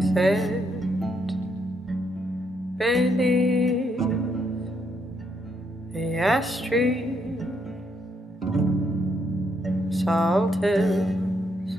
sit beneath the ash tree, salt is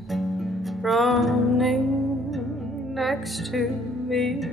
running next to me.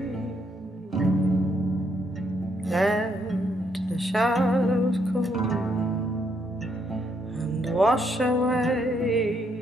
Let the shadows come and wash away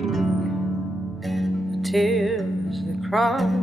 the tears, the crying.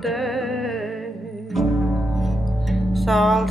Day, salt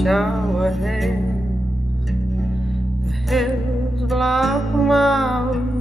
shower hail, the hills, black mountains,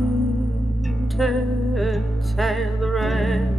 hail the rain,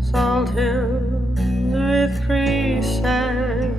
salt hills with creases,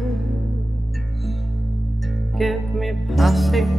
give me passing.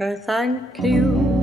I thank you,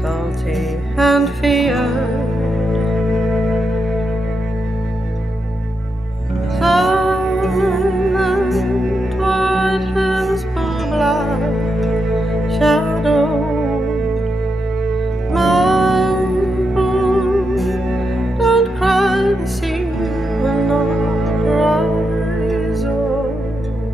salty and feared.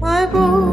My boy.